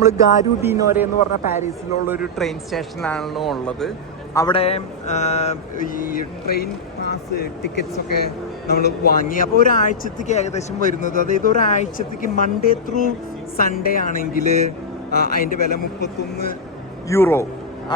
നമ്മൾ ഗാരു ഡിനോരെ എന്ന് പറഞ്ഞ പാരീസിലുള്ള ഒരു ട്രെയിൻ സ്റ്റേഷനിലാണ് ഉള്ളത്. അവിടെ ഈ ട്രെയിൻ പാസ് ടിക്കറ്റ്സ് ഒക്കെ നമ്മൾ വാങ്ങി. അപ്പോൾ ഒരാഴ്ചത്തേക്ക് ഏകദേശം വരുന്നത്. അതായത് ഒരാഴ്ചത്തേക്ക് മൺഡേ ത്രൂ സൺഡേ ആണെങ്കിൽ അതിന്റെ വില മുപ്പത്തൊന്ന് യൂറോ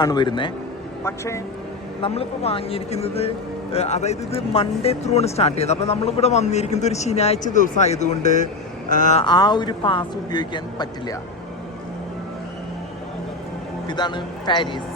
ആണ് വരുന്നത് പക്ഷേ നമ്മളിപ്പോൾ വാങ്ങിയിരിക്കുന്നത് അതായത് ഇത് മൺഡേ ത്രൂ ആണ് സ്റ്റാർട്ട് ചെയ്തത്. അപ്പോൾ നമ്മളിവിടെ വന്നിരിക്കുന്നത് ഒരു ശനിയാഴ്ച ദിവസം ആയതുകൊണ്ട് ആ ഒരു പാസ് ഉപയോഗിക്കാൻ പറ്റില്ല. ഇതാണ് പാരീസ്.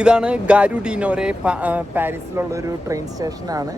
ഇതാണ് ഗാരു ഡീനോരെ പാരീസിലുള്ള ഒരു ട്രെയിൻ സ്റ്റേഷനാണ്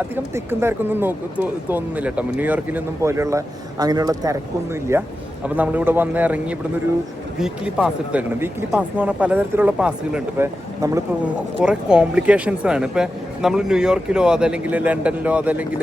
അധികം തിക്കും തിരക്കൊന്നും നോക്ക് തോന്നുന്നില്ല കേട്ടോ ന്യൂയോർക്കിലൊന്നും പോലെയുള്ള അങ്ങനെയുള്ള തിരക്കൊന്നും ഇല്ല അപ്പം നമ്മളിവിടെ വന്ന് ഇറങ്ങി ഇവിടുന്ന് ഒരു വീക്ക്ലി പാസ് എടുത്തേക്കണം. വീക്ക്ലി പാസ് എന്ന് പറഞ്ഞാൽ പലതരത്തിലുള്ള പാസ്സുകളുണ്ട് ഇപ്പോൾ നമ്മളിപ്പോൾ കുറേ കോംപ്ലിക്കേഷൻസ് ആണ്. ഇപ്പോൾ നമ്മൾ ന്യൂയോർക്കിലോ അതല്ലെങ്കിൽ ലണ്ടനിലോ അതല്ലെങ്കിൽ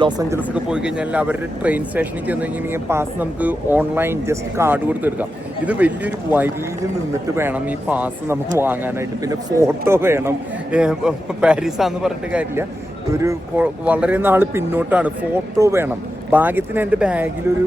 ലോസ് ആഞ്ചലസ് ഒക്കെ പോയി കഴിഞ്ഞാൽ അവരുടെ ട്രെയിൻ സ്റ്റേഷനിൽ ചെന്ന് കഴിഞ്ഞാൽ പാസ് നമുക്ക് ഓൺലൈൻ ജസ്റ്റ് കാർഡ് കൊടുത്തെടുക്കാം ഇത് വലിയൊരു വരിയിൽ നിന്നിട്ട് വേണം ഈ പാസ് നമുക്ക് വാങ്ങാനായിട്ട്. പിന്നെ ഫോട്ടോ വേണം. പാരീസാന്ന് പറഞ്ഞിട്ട് കാര്യമില്ല. ഒരു വളരെ നാൾ പിന്നോട്ടാണ്. ഫോട്ടോ വേണം. ഭാഗ്യത്തിന് എന്റെ ബാഗിലൊരു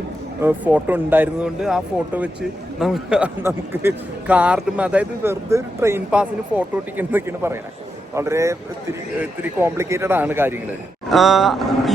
ഫോട്ടോ ഉണ്ടായിരുന്നതുകൊണ്ട് ആ ഫോട്ടോ വെച്ച് നമുക്ക് നമുക്ക് കാർഡും അതായത് വെറുതെ ഒരു ട്രെയിൻ പാസിന് ഫോട്ടോ ഒട്ടിക്കുന്നതൊക്കെയാണ് പറയുന്നത്. വളരെ ഇത്തിരി ഇത്തിരി കോംപ്ലിക്കേറ്റഡ് ആണ് കാര്യങ്ങൾ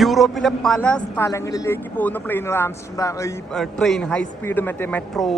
യൂറോപ്പിലെ പല സ്ഥലങ്ങളിലേക്ക് പോകുന്ന പ്ലെയിനുകൾ ആംസ്റ്റർഡാം ഈ ട്രെയിൻ ഹൈ സ്പീഡ് മറ്റേ മെട്രോ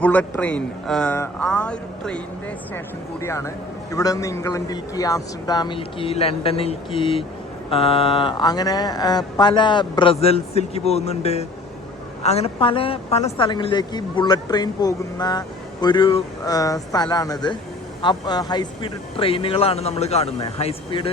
ബുള്ളറ്റ് ട്രെയിൻ ആ ഒരു ട്രെയിനിന്റെ സ്റ്റേഷൻ കൂടിയാണ് ഇവിടെ നിന്ന് ഇംഗ്ലണ്ടിലേക്ക് ആംസ്റ്റർഡാമിലേക്ക് ലണ്ടനിലേക്ക് അങ്ങനെ പല ബ്രസൽസിലേക്ക് പോകുന്നുണ്ട്. അങ്ങനെ പല പല സ്ഥലങ്ങളിലേക്ക് ബുള്ളറ്റ് ട്രെയിൻ പോകുന്ന ഒരു സ്ഥലമാണിത്. ഹൈ സ്പീഡ് ട്രെയിനുകളാണ് നമ്മൾ കാണുന്നത് ഹൈ സ്പീഡ്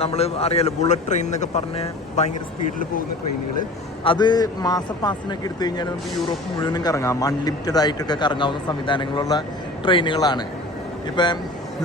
നമ്മൾ അറിയാലോ ബുള്ളറ്റ് ട്രെയിൻ എന്നൊക്കെ പറഞ്ഞ് ഭയങ്കര സ്പീഡിൽ പോകുന്ന ട്രെയിനുകൾ അത് മാസ പാസിനൊക്കെ എടുത്തു കഴിഞ്ഞാൽ നമുക്ക് യൂറോപ്പ് മുഴുവനും കറങ്ങാം. അൺലിമിറ്റഡ് ആയിട്ടൊക്കെ കറങ്ങാവുന്ന സംവിധാനങ്ങളുള്ള ട്രെയിനുകളാണ് ഇപ്പം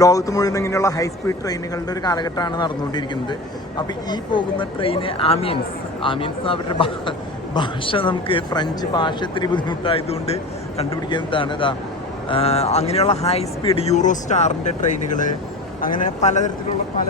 ലോകത്ത് മുഴുവൻ ഇങ്ങനെയുള്ള ഹൈ സ്പീഡ് ട്രെയിനുകളുടെ ഒരു കാലഘട്ടമാണ് നടന്നുകൊണ്ടിരിക്കുന്നത്. അപ്പോൾ ഈ പോകുന്ന ട്രെയിന് ആമിയൻസ് ആമിയൻസ് അവരുടെ ഭാഷ നമുക്ക് ഫ്രഞ്ച് ഭാഷ ഇത്തിരി ബുദ്ധിമുട്ടായതുകൊണ്ട് കണ്ടുപിടിക്കുന്നതാണ്. ഇതാ അങ്ങനെയുള്ള ഹൈ സ്പീഡ് യൂറോ സ്റ്റാറിന്റെ ട്രെയിനുകൾ അങ്ങനെ പലതരത്തിലുള്ള പല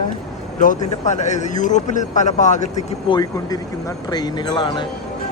ലോകത്തിന്റെ പല യൂറോപ്പിൽ പല ഭാഗത്തേക്ക് പോയിക്കൊണ്ടിരിക്കുന്ന ട്രെയിനുകളാണ്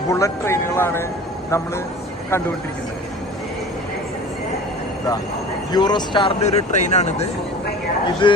ബുള്ളറ്റ് ട്രെയിനുകളാണ് നമ്മൾ കണ്ടുകൊണ്ടിരിക്കുന്നത്. ഇതാ യൂറോ സ്റ്റാറിന്റെ ഒരു ട്രെയിനാണിത് ഇത്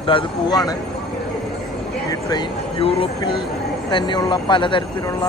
അതായത് പോവാണ്. ട്രെയിൻ യൂറോപ്പിൽ തന്നെയുള്ള പലതരത്തിലുള്ള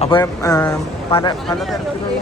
അപ്പം ആ, പല പലതരത്തിലുള്ള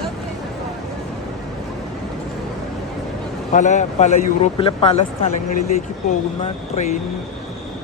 പല പല യൂറോപ്പിലെ പല സ്ഥലങ്ങളിലേക്ക് പോകുന്ന ട്രെയിൻ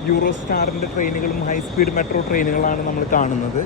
യൂറോ സ്റ്റാറിന്റെ ട്രെയിനുകളും ഹൈ സ്പീഡ് മെട്രോ ട്രെയിനുകളാണ് നമ്മൾ കാണുന്നത്.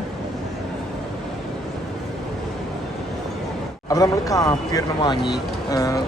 അപ്പോൾ നമ്മൾ കാപ്പി ഒരെണ്ണം വാങ്ങി.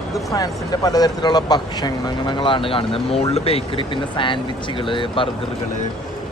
ഇത് ഫ്രാൻസിന്റെ പലതരത്തിലുള്ള ഭക്ഷണങ്ങളാണ് കാണുന്നത്. മുകളിൽ ബേക്കറി പിന്നെ സാൻഡ്വിച്ചുകൾ ബർഗറുകൾ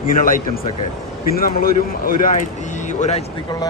ഇങ്ങനെയുള്ള ഐറ്റംസൊക്കെ പിന്നെ നമ്മളൊരു ഒരാഴ്ച ഈ ഒരാഴ്ചത്തേക്കുള്ള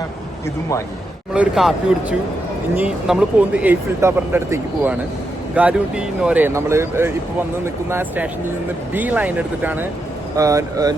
ഇതും വാങ്ങി. നമ്മളൊരു കാപ്പി കുടിച്ചു. ഇനി നമ്മൾ പോകുന്നത് എയ്ഫിൽ ടവറിന്റെ അടുത്തേക്ക് പോവാണ്. ഗാരൂട്ടി നോരെ നമ്മൾ ഇപ്പോൾ വന്ന് നിൽക്കുന്ന സ്റ്റേഷനിൽ നിന്ന് ബി ലൈൻ എടുത്തിട്ടാണ്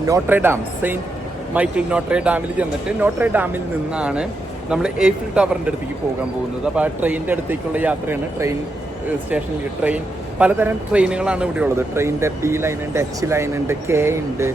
Notre Dame Saint Michael Notre ഡാമിൽ ചെന്നിട്ട് നോട്രെ ഡാമിൽ നിന്നാണ് നമ്മൾ എയ്ഫിൽ ടവറിന്റെ അടുത്തേക്ക് പോകാൻ പോകുന്നത്. അപ്പോൾ ആ ട്രെയിനിന്റെ അടുത്തേക്കുള്ള യാത്രയാണ്. ട്രെയിൻ സ്റ്റേഷനിൽ ട്രെയിൻ പലതരം ട്രെയിനുകളാണ് ഇവിടെ ഉള്ളത്. ട്രെയിനിന്റെ ബി ലൈൻ ഉണ്ട് എച്ച് ലൈൻ ഉണ്ട് കെ ഉണ്ട്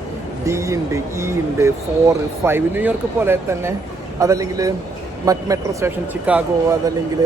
ഡി ഉണ്ട് ഇ ഉണ്ട് ഫോർ ഫൈവ് ന്യൂയോർക്ക് പോലെ തന്നെ അതല്ലെങ്കിൽ മറ്റ് മെട്രോ സ്റ്റേഷൻ ചിക്കാഗോ അതല്ലെങ്കിൽ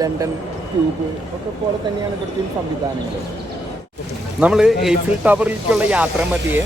ലണ്ടൻ ട്യൂബ് ഒക്കെ പോലെ തന്നെയാണ് ഇവിടുത്തെ സംവിധാനങ്ങൾ. നമ്മൾ എയ്ഫിൽ ടവറിലേക്കുള്ള യാത്ര മതിയെ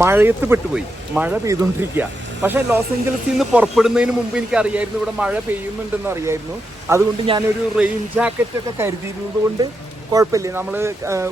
മഴയത്ത് പെട്ടുപോയി. മഴ പെയ്തുകൊണ്ടിരിക്കുക. പക്ഷേ ലോസ് ഏഞ്ചലസിൽ നിന്ന് പുറപ്പെടുന്നതിന് മുമ്പ് എനിക്ക് അറിയായിരുന്നു ഇവിടെ മഴ പെയ്യുന്നുണ്ടെന്ന് അറിയായിരുന്നു. അതുകൊണ്ട് ഞാനൊരു റെയിൻ ജാക്കറ്റ് ഒക്കെ കരുതിയിരുന്നത് കൊണ്ട് കുഴപ്പമില്ല. നമ്മൾ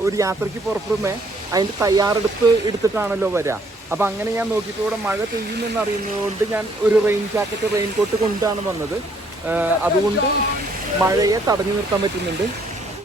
ഒരു യാത്രയ്ക്ക് പുറപ്പെടുമ്പേ അതിന്റെ തയ്യാറെടുപ്പ് എടുത്തിട്ടാണല്ലോ വരിക അപ്പം അങ്ങനെ ഞാൻ നോക്കിയിട്ട് ഇവിടെ മഴ പെയ്യുമെന്ന് അറിയുന്നതുകൊണ്ട് ഞാൻ ഒരു റെയിൻ ജാക്കറ്റ് റെയിൻ കോട്ട് കൊണ്ടാണ് വന്നത്. അതുകൊണ്ട് മഴയെ തടഞ്ഞു നിർത്താൻ പറ്റുന്നുണ്ട്.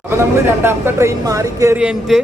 അപ്പൊ നമ്മൾ രണ്ടാമത്തെ ട്രെയിൻ മാറി കയറി കഴിഞ്ഞിട്ട്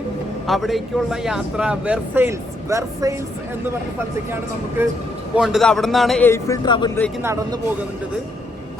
അവിടേക്കുള്ള യാത്ര വെർസൈൽസ് വെർസൈൽസ് എന്ന് പറഞ്ഞ സ്ഥലത്തേക്കാണ് നമുക്ക് പോകേണ്ടത്. അവിടെ നിന്നാണ് എയ്ഫിൽ ട്രാവലിലേക്ക് നടന്നു പോകുന്നുണ്ടത്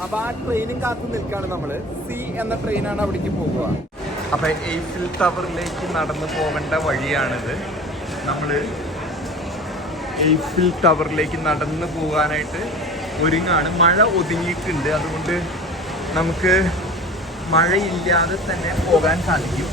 അപ്പൊ ആ ട്രെയിനും കാത്തു നിൽക്കുകയാണ് നമ്മൾ. സി എന്ന ട്രെയിനാണ് അവിടേക്ക് പോകുക. അപ്പൊ എയ്ഫിൽ ടവറിലേക്ക് നടന്നു പോകേണ്ട വഴിയാണിത്. നമ്മൾ എയ്ഫിൽ ടവറിലേക്ക് നടന്നു പോകാനായിട്ട് ഒരുങ്ങാണ്. മഴ ഒതുങ്ങിയിട്ടുണ്ട്. അതുകൊണ്ട് നമുക്ക് മഴയില്ലാതെ തന്നെ പോകാൻ സാധിക്കും.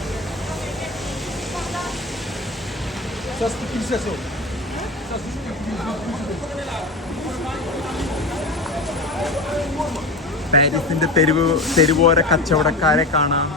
പാരീസിന്റെ തെരുവ് തെരുവോര കച്ചവടക്കാരെ കാണാം.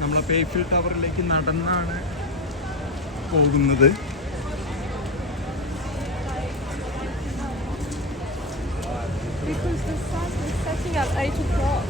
നമ്മളെ പേഫിൽ ടവറിലേക്ക് നടന്നാണ് പോകുന്നത്. Setting at 8 o'clock.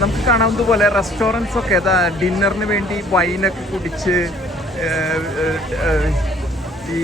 നമുക്ക് കാണാവുന്നതുപോലെ റെസ്റ്റോറന്റ്സ് ഒക്കെ അതാ ഡിന്നറിന് വേണ്ടി വൈനൊക്കെ കുടിച്ച് ഈ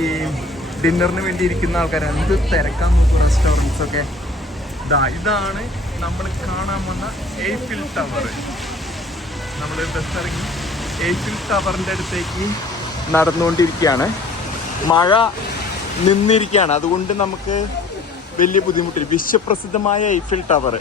ഡിന്നറിന് വേണ്ടി ഇരിക്കുന്ന ആൾക്കാർ എന്ത് തിരക്കാൻ നോക്കും റെസ്റ്റോറന്റ്സ് ഒക്കെ. ഇതാ ഇതാണ് നമ്മൾ കാണാൻ വന്ന എയ്ഫിൽ ടവർ നമ്മൾ ബസ് ഇറങ്ങി എയ്ഫിൽ ടവറിന്റെ അടുത്തേക്ക് നടന്നുകൊണ്ടിരിക്കുകയാണ്. മഴ നിന്നിരിക്കുകയാണ്. അതുകൊണ്ട് നമുക്ക് വലിയ ബുദ്ധിമുട്ടില്ല. വിശ്വപ്രസിദ്ധമായ എയ്ഫിൽ ടവർ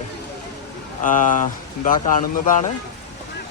എന്താ കാണുന്നതാണ്?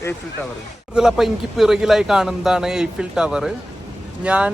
എയ്ഫിൽ ടവർ അപ്പൊ എനിക്ക് പിറകിലായി കാണുന്നതാണ് എയ്ഫിൽ ടവർ ഞാൻ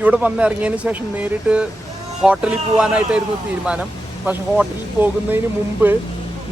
ഇവിടെ വന്നിറങ്ങിയതിന് ശേഷം നേരിട്ട് ഹോട്ടലിൽ പോകാനായിട്ടായിരുന്നു തീരുമാനം. പക്ഷെ ഹോട്ടലിൽ പോകുന്നതിന് മുമ്പ്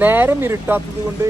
നേരം ഇരുട്ടാത്തത് കൊണ്ട്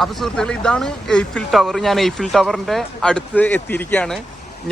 അപ്പൊ സുഹൃത്തുക്കളെ ഇതാണ് എയ്ഫിൽ ടവർ ഞാൻ എയ്ഫിൽ ടവറിന്റെ അടുത്ത് എത്തിയിരിക്കുകയാണ്.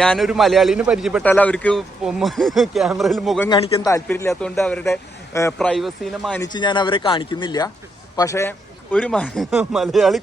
ഞാനൊരു മലയാളിനെ പരിചയപ്പെട്ടാൽ അവർക്ക് ക്യാമറയിൽ മുഖം കാണിക്കാൻ താല്പര്യമില്ലാത്തതുകൊണ്ട് അവരുടെ പ്രൈവസീനെ മാനിച്ച് ഞാൻ അവരെ കാണിക്കുന്നില്ല. പക്ഷേ ഒരു മലയാളി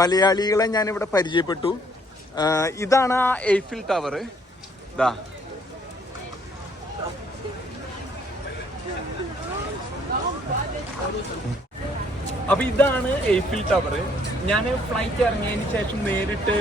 മലയാളികളെ ഞാൻ ഇവിടെ പരിചയപ്പെട്ടു ഇതാണ് ആ എയ്ഫിൽ ടവർ ഇതാ അപ്പൊ ഇതാണ് എയ്ഫിൽ ടവർ ഞാൻ ഫ്ലൈറ്റ് ഇറങ്ങിയതിന് ശേഷം നേരിട്ട്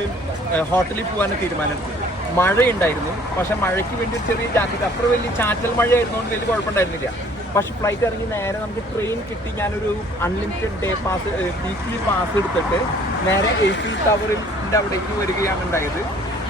ഹോട്ടലിൽ പോകാൻ തീരുമാനമെടുത്തത് മഴയുണ്ടായിരുന്നു. പക്ഷെ മഴയ്ക്ക് വേണ്ടി ഒരു ചെറിയ ജാക്കറ്റ് അത്ര വലിയ ചാറ്റൽ മഴയായിരുന്നുകൊണ്ട് വലിയ കുഴപ്പമുണ്ടായിരുന്നില്ല. പക്ഷെ ഫ്ലൈറ്റ് ഇറങ്ങി നേരെ നമുക്ക് ട്രെയിൻ കിട്ടി. ഞാനൊരു unlimited day pass weekly pass എടുത്തിട്ട് നേരെ എയ്ഫിൽ ടവറിന്റെ അവിടേക്ക് വരികയാണ് ഉണ്ടായത്.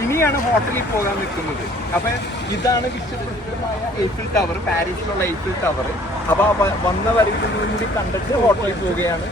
ഇനിയാണ് ഹോട്ടലിൽ പോകാൻ നിൽക്കുന്നത്. അപ്പൊ ഇതാണ് വിശ്വപ്രസിദ്ധമായ എയ്ഫിൽ ടവർ പാരീസിലുള്ള എയ്ഫിൽ ടവർ അപ്പോൾ വന്ന വരയിൽ കൂടി കണ്ടിട്ട് ഹോട്ടലിൽ പോവുകയാണ്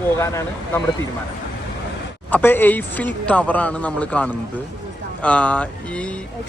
പോകാനാണ് നമ്മുടെ തീരുമാനം. അപ്പൊ എയ്ഫിൽ ടവറാണ് നമ്മൾ കാണുന്നത്. ഈ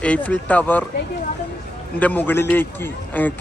എയ്ഫിൽ ടവർ മുകളിലേക്ക്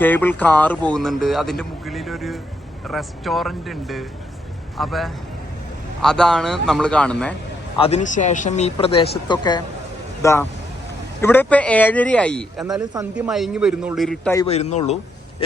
കേബിൾ കാറ് പോകുന്നുണ്ട്. അതിന്റെ മുകളിലൊരു റെസ്റ്റോറന്റ് ഉണ്ട്. അപ്പം അതാണ് നമ്മൾ കാണുന്നത് അതിനുശേഷം ഈ പ്രദേശത്തൊക്കെ ഇതാ ഇവിടെ ഇപ്പം ഏഴരയായി. എന്നാലും സന്ധ്യ മയങ്ങി വരുന്നുള്ളൂ ഇരുട്ടായി വരുന്നുള്ളൂ.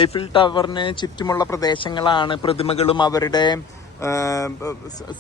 എയ്ഫിൽ ടവറിന് ചുറ്റുമുള്ള പ്രദേശങ്ങളാണ് പ്രതിമകളും അവരുടെ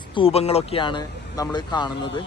സ്തൂപങ്ങളൊക്കെയാണ് നമ്മൾ കാണുന്നത്.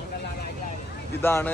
ഇതാണ്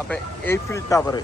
അപ്പൊ എയ്ഫിൽ ടവർ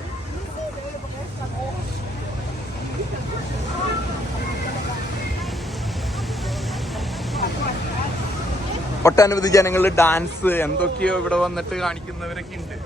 ഒട്ടനവധി ജനങ്ങൾ ഡാൻസ് എന്തൊക്കെയോ ഇവിടെ വന്നിട്ട് കാണിക്കുന്നവരൊക്കെ ഉണ്ട്.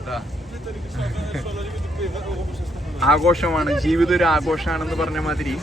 ആഘോഷമാണ്. ജീവിതം ഒരു ആഘോഷമാണെന്ന് പറഞ്ഞ മാതിരി.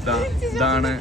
ഇതാ, ഇതാണ്.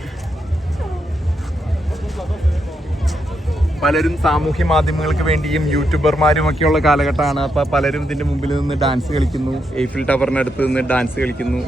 പലരും സാമൂഹ്യ മാധ്യമങ്ങൾക്ക് വേണ്ടിയും യൂട്യൂബർമാരും ഒക്കെയുള്ള കാലഘട്ടമാണ്. അപ്പൊ പലരും ഇതിന്റെ മുമ്പിൽ നിന്ന് ഡാൻസ് കളിക്കുന്നു. എയ്ഫിൽ ടവറിനടുത്ത് നിന്ന് ഡാൻസ് കളിക്കുന്നു.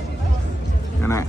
അങ്ങനെ.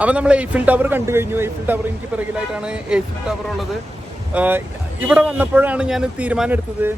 അപ്പൊ നമ്മൾ എയ്ഫിൽ ടവർ കണ്ടു കഴിഞ്ഞു. എയ്ഫിൽ ടവർ എനിക്ക് പിറകിലായിട്ടാണ് എയ്ഫിൽ ടവർ ഉള്ളത്. ഇവിടെ വന്നപ്പോഴാണ് ഞാൻ തീരുമാനം എടുത്തത്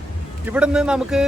ഇവിടെ നിന്ന് നമുക്ക്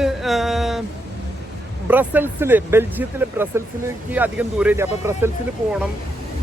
ബ്രസൽസിൽ ബെൽജിയത്തിലെ ബ്രസൽസിലേക്ക് അധികം ദൂരമില്ല. അപ്പൊ ബ്രസൽസിൽ പോകണം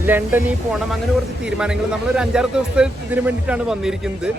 ലണ്ടനിൽ പോകണം അങ്ങനെ കുറച്ച് തീരുമാനങ്ങൾ. നമ്മൾ ഒരു അഞ്ചാറ് ദിവസത്തെ ഇതിന് വേണ്ടിയിട്ടാണ് വന്നിരിക്കുന്നത്.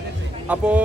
അപ്പോൾ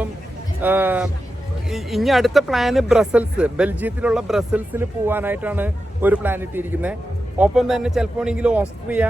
ഇനി അടുത്ത പ്ലാന് ബ്രസൽസ് ബെൽജിയത്തിലുള്ള ബ്രസൽസിൽ പോകാനായിട്ടാണ് ഒരു പ്ലാൻ ഇട്ടിരിക്കുന്നത് ഒപ്പം തന്നെ ചിലപ്പോണെങ്കിൽ ഓസ്ട്രിയ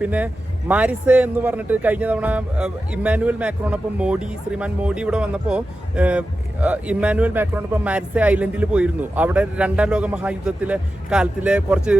പിന്നെ മാരിസ എന്ന് പറഞ്ഞിട്ട് കഴിഞ്ഞ തവണ ഇമ്മാനുവൽ മാക്രോണൊപ്പം മോഡി ശ്രീമാൻ മോഡി ഇവിടെ വന്നപ്പോൾ ഇമ്മാനുവൽ മാക്രോണൊപ്പം മാരിസെ ഐലൻഡിൽ പോയിരുന്നു. അവിടെ രണ്ടാം ലോക മഹായുദ്ധത്തിലെ കാലത്തിലെ കുറച്ച്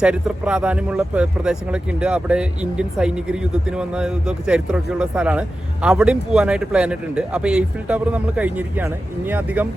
ചരിത്ര പ്രാധാന്യമുള്ള പ്രദേശങ്ങളൊക്കെ ഉണ്ട്. അവിടെ ഇന്ത്യൻ സൈനികർ യുദ്ധത്തിന് വന്ന ഇതൊക്കെ ചരിത്രമൊക്കെയുള്ള സ്ഥലമാണ്. അവിടെയും പോകാനായിട്ട് പ്ലാൻ ഉണ്ട് അപ്പോൾ എയ്ഫിൽ ടവർ നമ്മൾ കഴിഞ്ഞിരിക്കുകയാണ്. ഇനി അധികം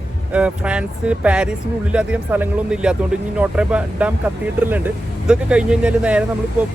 ഫ്രാൻസ് പാരീസിനുള്ളിൽ അധികം സ്ഥലങ്ങളൊന്നും ഇല്ലാത്തതുകൊണ്ട് ഇനി നോട്ടറേ ഡാം കത്തീഡ്രലുണ്ട് ഇതൊക്കെ കഴിഞ്ഞ് കഴിഞ്ഞാൽ നേരെ നമ്മളിപ്പോൾ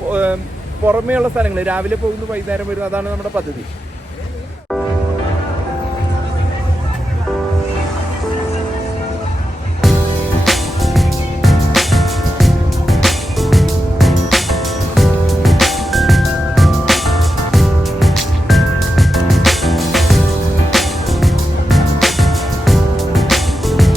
പുറമേയുള്ള സ്ഥലങ്ങൾ രാവിലെ പോകുന്നു വൈകുന്നേരം വരും. അതാണ് നമ്മുടെ പദ്ധതി.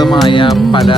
പ്രശസ്തമായ പല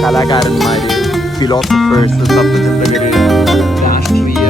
കലാകാരന്മാർ ഫിലോസഫേഴ്സ് തത്വചിന്തകർ രാഷ്ട്രീയ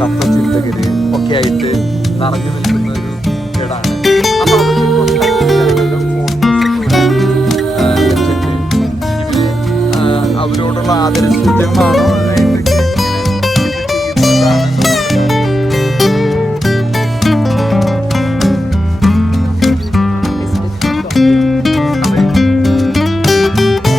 തത്വചിന്തകർ ഒക്കെ ആയിട്ട് നിറഞ്ഞു നിൽക്കുന്ന ഒരു ഇടാണ് അവരോടുള്ള ആദരസൂചകമാണോ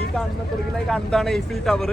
ഈ കാണുന്ന പുറകിലായി കാണുന്നതാണ് എയ്ഫിൽ ടവർ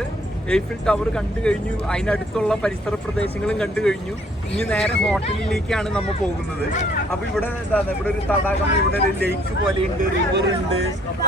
എയ്ഫിൽ ടവർ കണ്ടു കഴിഞ്ഞു. അതിനടുത്തുള്ള പരിസര പ്രദേശങ്ങളും കണ്ടു കഴിഞ്ഞു. ഇനി നേരെ ഹോട്ടലിലേക്കാണ് നമ്മൾ പോകുന്നത്. അപ്പൊ ഇവിടെ എന്താണ് ഇവിടെ ഒരു തടാകം ഇവിടെ ഒരു ലേക്ക് പോലെയുണ്ട് റിവർ ഉണ്ട്.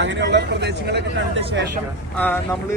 അങ്ങനെയുള്ള പ്രദേശങ്ങളൊക്കെ കണ്ട ശേഷം നമ്മൾ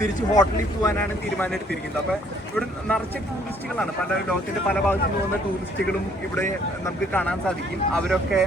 തിരിച്ച് ഹോട്ടലിൽ പോകാനാണ് തീരുമാനം എടുത്തിരിക്കുന്നത് അപ്പൊ ഇവിടെ നിറച്ച് ടൂറിസ്റ്റുകളാണ് പല ലോകത്തിന്റെ പല ഭാഗത്തു നിന്ന് വന്ന ടൂറിസ്റ്റുകളും ഇവിടെ നമുക്ക് കാണാൻ സാധിക്കും. അവരൊക്കെ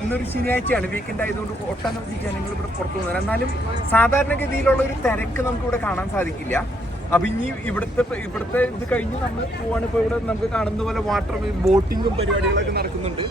ഇന്നൊരു ശനിയാഴ്ചയാണ്. വീക്കെൻഡ് ആയതുകൊണ്ട് ഒട്ടനവധി ജനങ്ങൾ ഇവിടെ പുറത്തു പോകുന്നത് എന്നാലും സാധാരണഗതിയിലുള്ള ഒരു തിരക്ക് നമുക്കിവിടെ കാണാൻ സാധിക്കില്ല. അപ്പൊ ഇനി ഇവിടുത്തെ ഇവിടുത്തെ ഇത് കഴിഞ്ഞ് നമ്മൾ പോവാണ്. ഇപ്പൊ ഇവിടെ നമുക്ക് കാണുന്ന പോലെ വാട്ടർ ബോട്ടിങ്ങും പരിപാടികളൊക്കെ നടക്കുന്നുണ്ട്.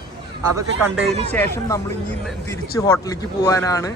അതൊക്കെ കണ്ടതിന് ശേഷം നമ്മൾ ഇനി തിരിച്ച് ഹോട്ടലിലേക്ക് പോകാനാണ്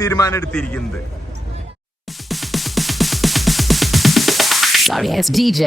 തീരുമാനം എടുത്തിരിക്കുന്നത്. Sorry ass DJ.